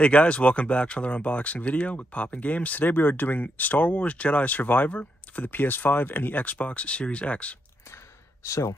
Hey guys, welcome back to another unboxing video with POPnGAMES. Today we are doing Star Wars Jedi Survivor for the PS5 and the Xbox Series X. So,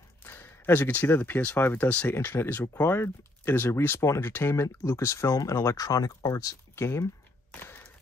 as you can see there, the PS5, it does say internet is required. It is a Respawn Entertainment, Lucasfilm, and Electronic Arts game.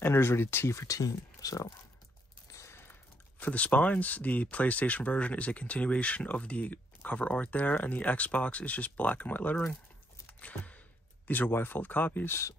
And there's rated T for teen. So, for the spines, the PlayStation version is a continuation of the cover art there, and the Xbox is just black and white lettering. These are Y-fold copies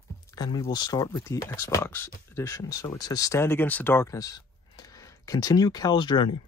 and we will start with the Xbox edition. So it says Stand Against the Darkness. Continue Cal's journey.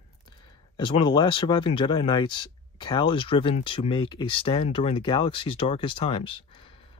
As one of the last surviving Jedi Knights, Cal is driven to make a stand during the galaxy's darkest times.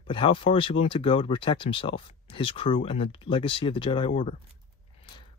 But how far is he willing to go to protect himself, his crew, and the legacy of the Jedi Order?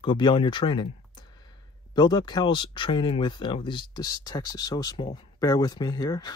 Go beyond your training. Build up Cal's training with... Oh, this, this text is so small. Bear with me here.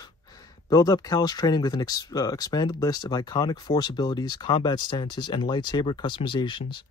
Build up Cal's training with an ex uh, expanded list of iconic Force abilities, combat stances, and lightsaber customizations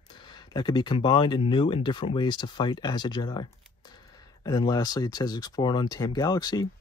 that can be combined in new and different ways to fight as a Jedi. And then lastly, it says explore an untamed galaxy,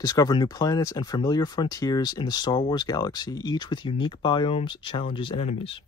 discover new planets and familiar frontiers in the Star Wars galaxy, each with unique biomes, challenges, and enemies.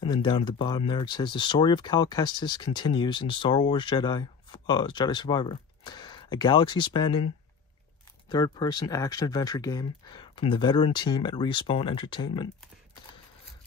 And then down at the bottom there, it says the story of Cal Kestis continues in Star Wars Jedi, uh, Jedi Survivor, a galaxy-spanning third person action adventure game from the veteran team at Respawn Entertainment.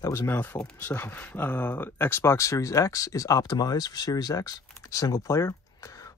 That was a mouthful. So, uh, Xbox Series X is optimized for Series X, single player,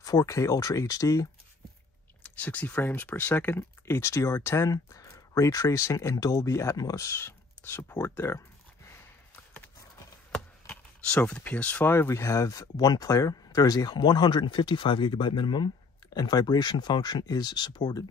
4K Ultra HD, 60 frames per second, HDR10, ray tracing, and Dolby Atmos support there. So for the PS5, we have one player. There is a 155 gigabyte minimum, and vibration function is supported.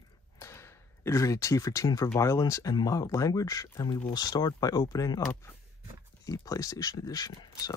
It is rated T for teen for violence and mild language, and we will start by opening up the PlayStation Edition. So.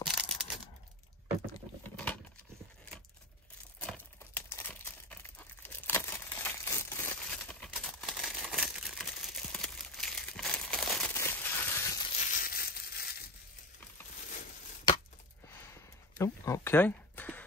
Oh, okay.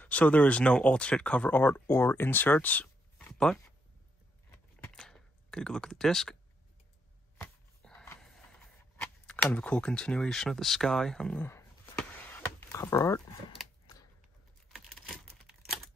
So there is no alternate cover art or inserts, but Take a look at the disc. Kind of a cool continuation of the sky on the cover art.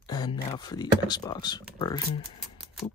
And now for the Xbox version. Oop.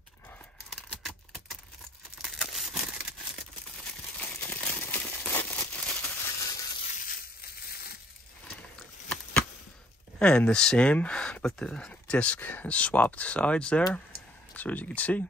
And the same, but the disc is swapped sides there. So as you can see,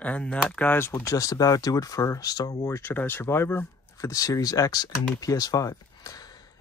and that, guys, will just about do it for Star Wars Jedi Survivor for the Series X and the PS5.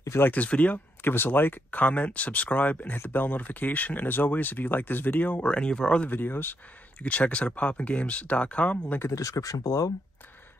If you like this video, give us a like, comment, subscribe, and hit the bell notification. And as always, if you like this video or any of our other videos, you can check us out at popngames.com, link in the description below.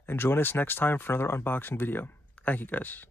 And join us next time for another unboxing video. Thank you, guys.